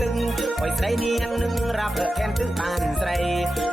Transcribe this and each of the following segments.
ទឹងអុយស្រីនាងនឹងរាប់ប្រខែនទឹបានស្រី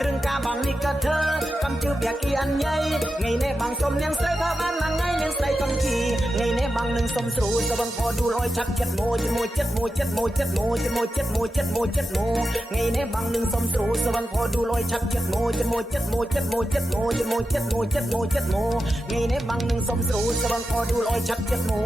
រឿងការបងនេះក៏ធ្វើកំជឿពាក់គីអញ្ញៃថ្ងៃនេះបងសុំនាងស្រីក៏បានមួយថ្ងៃនាងស្រីកំជីថ្ងៃនេះបងនឹងសុំស្រួលក៏បងផដួលអុយឆាប់ចិត្តមួយជាមួយចិត្តមួយចិត្តមួយចិត្តមួយជាមួយចិត្តមួយចិត្តមួយចិត្តមួយថ្ងៃនេះបងនឹងសុំស្រួលក៏បងផដួលអុយឆាប់ចិត្តមួយជាមួយចិត្តមួយចិត្តមួយចិត្តមួយជាមួយចិត្តមួយចិត្តមួយចិត្តមួយថ្ងៃនេះបងនឹងសុំស្រួលក៏បងផដួលអុយឆាប់ចិត្តមួ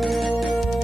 យ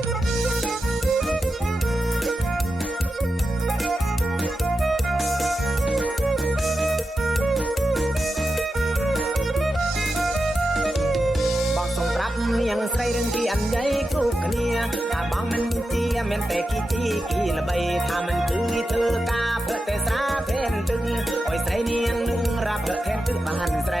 ันใหญ่กรุกเนียถ้าบางมันเจียแม่นแต่กี่จีกี่ละใบถ้ามันตื้อเธอกาเพื่อแต่สาเพนตึงโอ้ยใส่เนียงนึงรับเพื่อแทนตึ้บ้านใส่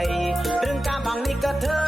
เรื่องกาบางนี่ก็เธอ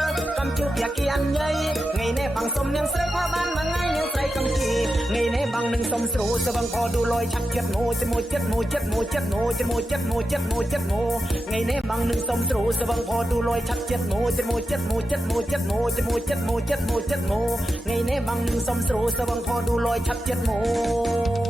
ក់គីអញ្ញៃថ្ងៃនេះបងសុំនាងស្រីផបានមួយថ្ងៃនាងស្រីកំជីថ្ងៃនេះបងនឹងសុំស្រួលស្វឹងផឌូលយឆាប់ចិត្តមួយជាមួយចិត្តមួយចិត្តមួយចិត្តមួយជាមួយចិត្តមួយចិត្តមួយចិត្តមួយថ្ងៃនេះបងនឹងសុំស្រួលស្វឹងផឌូលយឆាប់ចិត្តមួយជាមួយចិត្តមួយចិត្តមួយចិត្តមួយជាមួយចិត្តមួយចិត្តមួយចិត្តមួយថ្ងៃនេះបងនឹងសុំស្រួលស្វឹងផឌូលយឆាប់ចិត្តមួ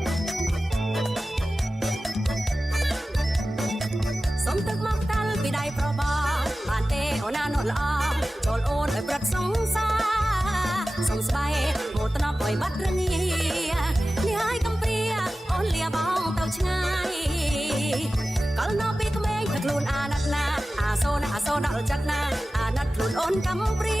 ដល់ចិត្តណាអាណិតខ្លួនអូនកំព្រា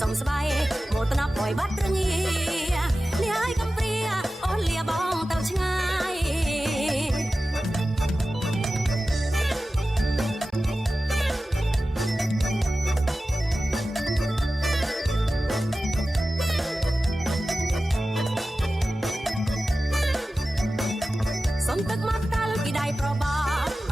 សុំស្បែកមកត្នប់ឲ្យបាត់រងា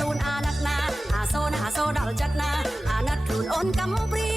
ខ្លួនអាណិតណាអាសូនអាសូដល់ចិត្តណាអាណិតខ្លួនអូនកំព្រា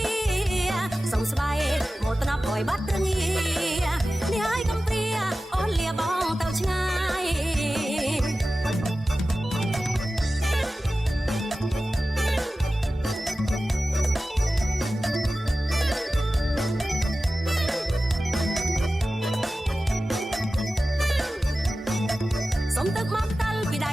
សុំស្បែកមកត្នប់ឲ្យបាត់រងា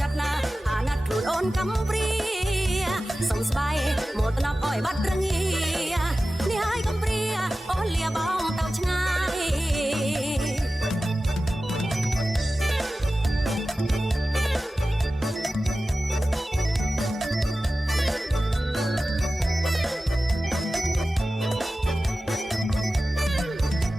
จัดนาอานัดถูดโอนกำป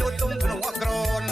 លូតទុំក្នុងអក្រន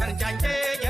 មិនចាញ់ជេ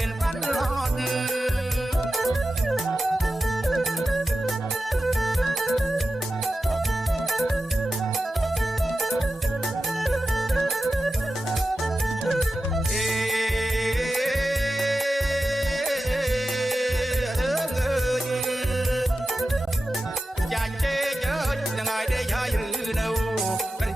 jumping run the lawn.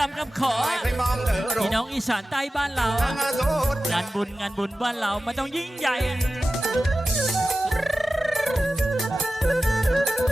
ตรึมตามคำขอใครมองเธอโรพี่ดน้องอีสานใต้บ้านเราทางอาโซดงานบุญงานบุญบ้านเรามันต้องยิ่งใหญ่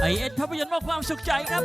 ไอเอ็ดภาพยนตร์มอบความสุขใจครับ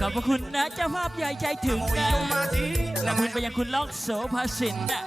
ขอบพระคุณนะเจ้าภาพใหญ่ใจถึงนะยมมาทีขอบคุณไปยังคุณล็อกโสภาสินนะ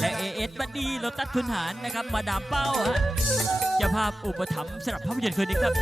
และเอเอสบัดดี้โรตัสคุณหารนะครับ มาดามเป้าฮะเจ้าภาพอุปถัมภ์สำหรับภาพยนตร์คืนนี้ครับ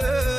เอ่อ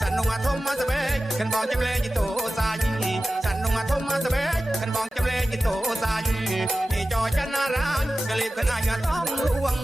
สันนุงอาทมมาสเปกขันบองจำเลยจิโตส จำเลยจิโตสายนี่จอจันนารายกะลีบขนายต้องร่วง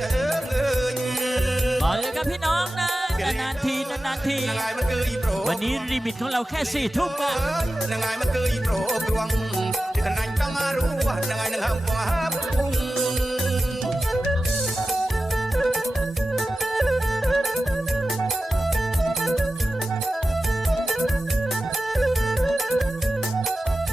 เอ่อ บอกเลยครับพี่น้ องนะนานๆทีนานๆทียังไงมันคืออีโปรวันนี้ลิมิตของเราแค่สี่ทุ่มอะเอ้ยยังไงมันคืออีโปรดวงที่กันนั้นต้องรู้ว่ายังไงนึงห้ามฟังห้ามพุ่ง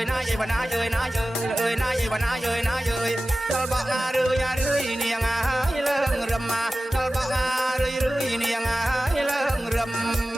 ยนายเอ้ยวนายเอ้ยนายเอ้ยเอ้ยนายเอ้ยวนายเอ้ยนายเอ้ยตลบอกอาเรือยาเรือยเนียงอายเลิ่งรำมาตลบอกอาเรือยเรือยเนียงอายเลิ่งรำ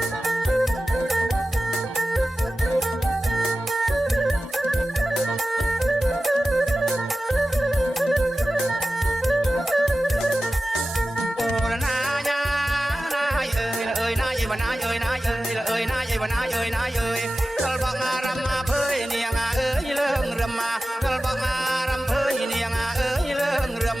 เอ้ยนายเอ้ยนายเอ้ยนาเอ้ยเอ้ยนายเอ้ยบนายเอ้ยนายเอ้ยกลบอกอารำมาเพ้ยเนียงอะเอ้ยเลิงเริ่มมากลบอกอารำเพ้ยเนียงอะเอ้ยเลิงเริ่ม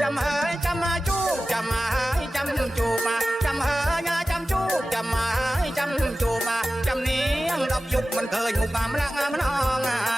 จำเฮยจำมาจูบจำมาเฮยจำจูบมาจำเฮยยาจำจูบจำมาเฮยจำจูบมาจำเนียงดอกยุกมันเคยหุบงามละงามน้องอะ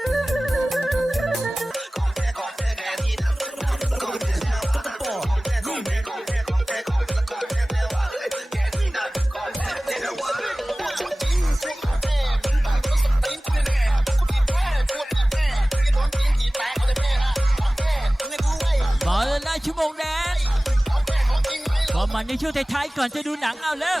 ก่อนจะดูหนังเอาแล้ว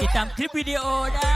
ติดตามคลิปวิดีโอนะ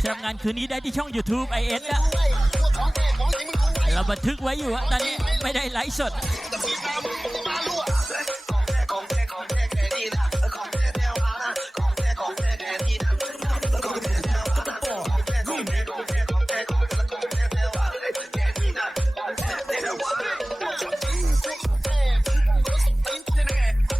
สำหรับงานคืนนี้ได้ที่ช่อง YouTube IS นะเราบันทึกไว้อยู่อะตอนนี้ไม่ได้ไลฟ์สด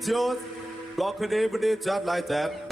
it's yours. Rockin' every day just like that.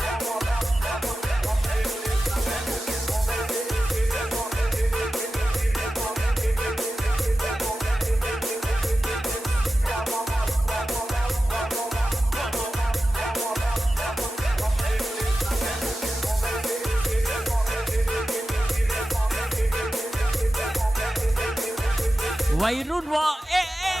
วัยรุ่นวอเอ๊ะเอ๊ะ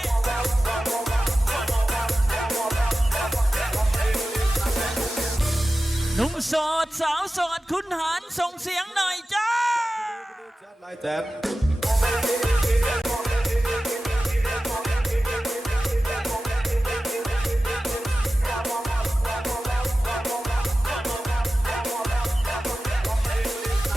โสดสาวโสดคุณหารส่งเสียงหน่อยจ้า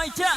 น่อยจ้า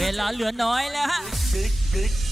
เวลาเหลือน้อยแล้วฮะ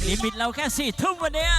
ลิมิตเราแค่สี่ทุ่มวันนี้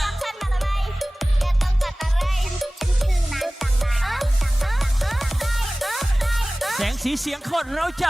แสงสีเสียงโคตรเร้าใจ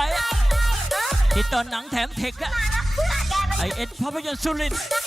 ที่ตอนหนังแถมเทคอะไอเอ็ดภาพยนตร์สุรินทร์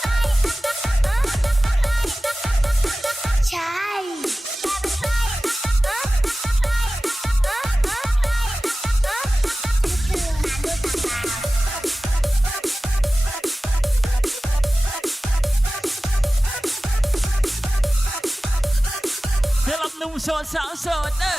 โสดสาวโสดเออ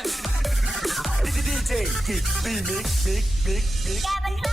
แกเป็นใคร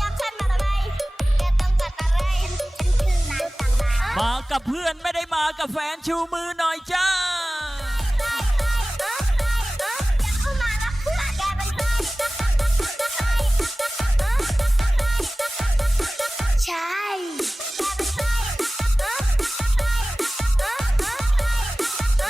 จับฉันมาทำไมแกต้องการอะไรฉันคือนางต่างดาวมากับเพื่อนไม่ได้มากับแฟนชูมือหน่อยจ้า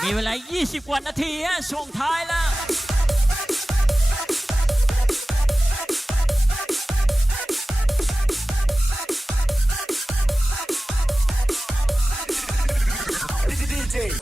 มีเวลา 20 กว่านาทีฮะส่งท้ายแล้ว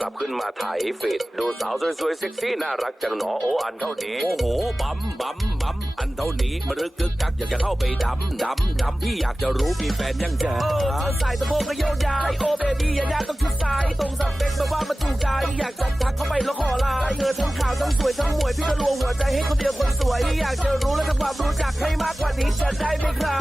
กลับขึ้นมาถ่ายฟีดดูสาวสวยๆเซ็กซี่น่ารักจังหนอโออันเท่านี้ โอ้โหบัมบัมบัมอัน เท่านี้มันรึกกึกกักอยากจะเข้าไปดำดำดำพี่อยากจะรู้มีแฟนยังจ้าเธอใส่สะโพกกระโยกย้ายโอเบบี้ยายาต้องชุดซ้ายตรงสเปคแบบว่ามาถูกใจอยากจะทักเข้าไปแล้วขอลายเธอทั้งขาวทั้งสวยทั้งหมวยพี่จะรวหัวใจให้คนเดียวคนสวยอยากจะรู้และทำความรู้จักให้มากกว่านี้จะได้ไหมครั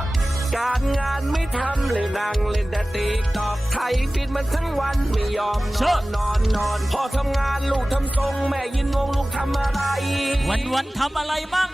บ การงานไม่ทำเลยนั่งเล่นแต่ติ๊กตอกไทยฟิตมันทั้งวันไม่ยอมนเชิอญนนอนนอนพอทำงานลูกทำทรงแม่ยินงงลูกทำอะไร วันวันๆทำอะไรมั่ง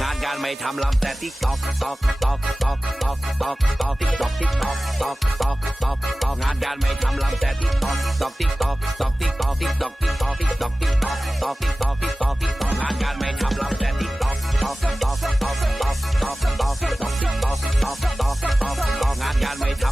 งานการไม่ทำลำแต่ติ๊กตอกตอกตอกตอกตอกตอกตอกติ๊กตอกติ๊กตอกตอกตอกตอกตอกงานการไม่ทำลำแต่ติ๊กตอกตอกติ๊กตอกตอกติ๊กตอกติ๊กตอกติ๊กตอกติ๊กตอกติ๊กตอกตอกติ๊กตอกติ๊กตอก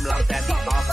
gloves at the office.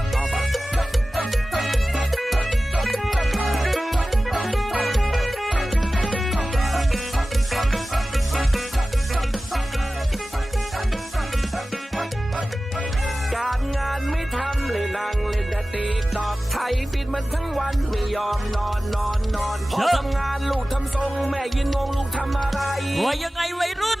ยฟิตมันทั้งวันไม่ยอมนอนนอนนอนพอเชิญทำงานลูกทำทรง แม่ยินงงลูกทำอะไรว่ายังไงวัยรุ่น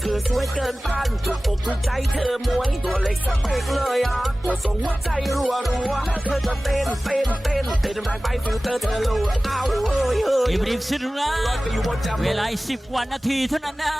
เธอสวยเกินต้านถูกอกถูกใจเธอมวยตัวเล็กสเปกเลยอะตัวทรงหัวใจรัวรัวเธอจะเต้นเต้นเต้นเต้นแรงไปฟิลเตอร์เธอลูดเอาเฮ้ยเฮ้ยอีบริมสิรุนะไปอยู่บนจมูกเวลาอีกสิบกว่านาทีเท่านั้นนะ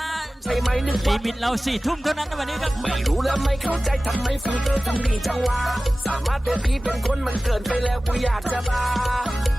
ใช่ไหมนึกลิว่ามิตเราสี่ทุ่มเท่านั้นนะวันนี้ครับ ไม่รู้และไม่เข้าใจทำไมฟิลเตอร์ทำดีจังวะสามารถเป็นพี่เป็นคนมันเกินไปแล้วกูอยากจะบ้า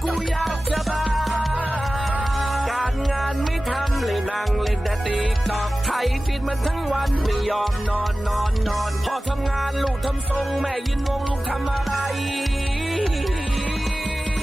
กูอยากจะบ้าการงานไม่ทำเลยนั่งเล่นแต่ติ๊กตอกไทยฟิตมันทั้งวันไม่ยอมนอนนอนนอนพอทำงานลูกทำทรงแม่ยินงงลูกทำอะไร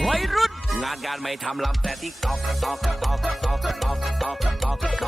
วัยรุ่นงานการไม่ทำลำแต่ติ๊กตอกตอกตอกตอกตอกตอกตอกตอกติ๊กต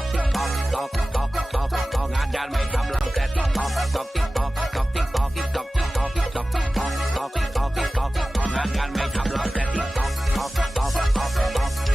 อก อกตอกงานจานไม่ทำลำแต่ตอกตอกตอกติ๊กตอกตอกติ๊กตอกติ๊กตอกติ๊กตอกติ๊กตอกติ๊กตอกตอกติ๊กตอกติ๊กตอกตอกงานจานไม่ทำลำแต่ติ๊กตอกตอกตอกตอกตอก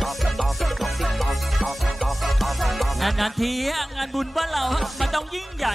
ตอกตอกตอกติ๊กตอกตอกตอกตอกงานงานทีงานบุญบ้านเรามันต้องยิ่งใหญ่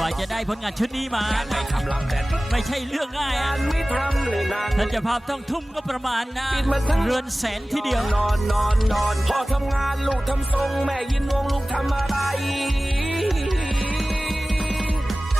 ว่าจะได้ผลงานชุดนี้มา ไม่ทำลำแต่ติ๊กไม่ใช่เรื่องง่ายงาฮะนไม่ทำเลยนานท่านเจะภาพต้องทุ่มก็ประมาณนะปิดมาทั้งเรือนแสนทีเดียว นอนนอนนอนพ่อทำงานลูกทำทรงแม่ยินวงลูกทำอะไร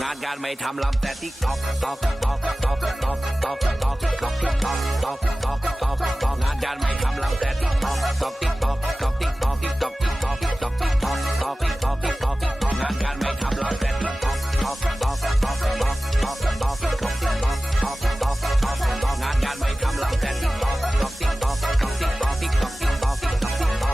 งานการไม่ทำลำแต่ติ๊กตอกตอกตอกตอกตอกตอกตอกตอกติ๊กตอกตอกตอกตอกตอกงานการไม่ทำลำแต่ติ๊กตอกตอกติ๊กตอกตอก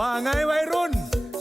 ว่าไงวัยรุ่น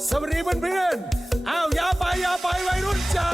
สวัสดีเพื่อนๆ อ้าวอย่าไปอย่าไปวัยรุ่นจ้า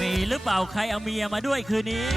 มีหรือเปล่าใครเอาเมียมาด้วยคืนนี้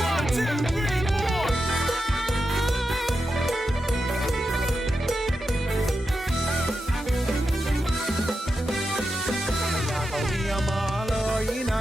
เอาเมียมาเลยนะ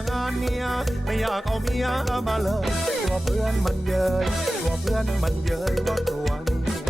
งานเนี้ยไม่อยากเอาเมียมาเลยตัวเพื่อนมันเย้ยตัวเพื่อนมันเย้ยว่าตัวเมีย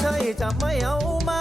ใช่จะไม่เอามา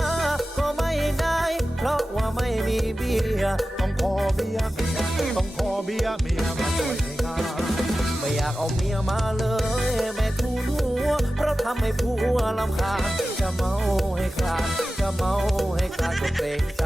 ก็ไม่ได้ เพราะว่าไม่มีเบียต้องขอเบียเมียต้องขอเบียเมียมาช่วยงานไม่อยากเอาเมียมาเลย ทำให้ผัวลำคาญจะเมาให้คลาดจะเมาให้คลาดก็เกรงใจ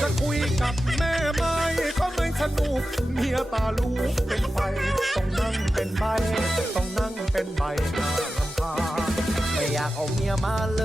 จะคุยกับแม่ไม่ก็ไม่สนุกเมียตาลูกเป็นไฟต้องนั่งเป็นใบต้องนั่งเป็นใบน่าลำคาญไม่อยากเอาเมียมาเล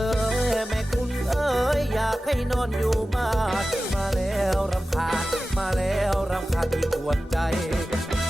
ย แม่คุณเอ้ยอยากให้นอนอยู่บ้านมาแล้วรำคาญมาแล้วรำคาญที่กวนใจ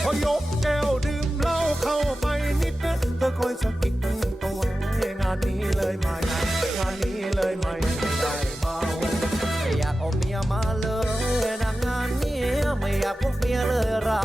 พอยกแก้วดื่มเหล้าเข้าไปนิดนะเธอคอยสะกิดตัวให้งานนี้เลยไหมงานนี้เลยไหมไม่ได้เมาไม่อยากเอาเมียมาเลยนางงานนี้ไม่อยากพกเมียเลยเรา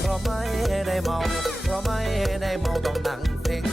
เพราะไม่ได้เมา เพราะไม่ได้เมาต้องนั่งเซ็ง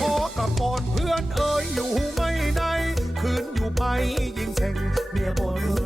พอกับก่อนเพื่อนเอ่ยอยู่ไม่ได้ คืนอยู่ไปยิ่งเซ็งเมียบน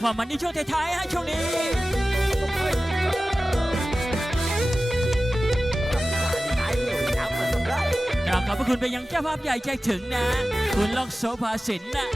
ความมันในช่วงท้ายๆฮะช่วงนี้กราบขอบพระคุณไปยังเจ้าภาพใหญ่ใจถึงนะ คุณล็อกโซภาสินนะ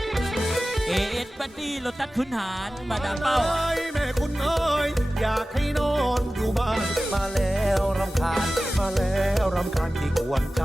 เอเอสบัตตี้รถตัดคุณหารมาดามเป้าเอ้ยแม่คุณเอ้ยอยากให้นอนอยู่บ้านมาแล้วรำคาญมาแล้วรำคาญที่กวนใจ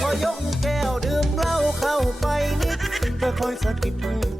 พอยกแก้วดื่มเหล้าเข้าไปนิดเธอคอยสะกิดตัวงานนี้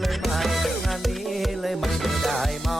เลยไหมงานนี้เลยไม่ได้เมา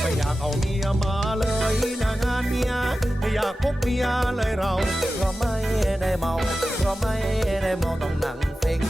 ไม่อยากเอาเมียมาเลยนะงานเมียไม่อยากพบเมียเลยเราเพราะไม่ได้เมาเพราะไม่ได้เมาต้องหนังเซ็ง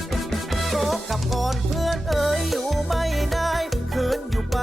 โชกกับก่อนเพื่อนเอ๋ยอยู่ไม่ได้คืนอยู่ไป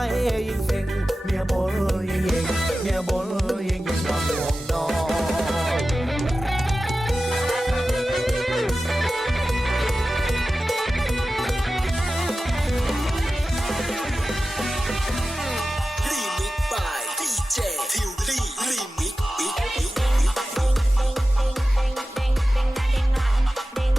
ยิ่ง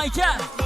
Ayken.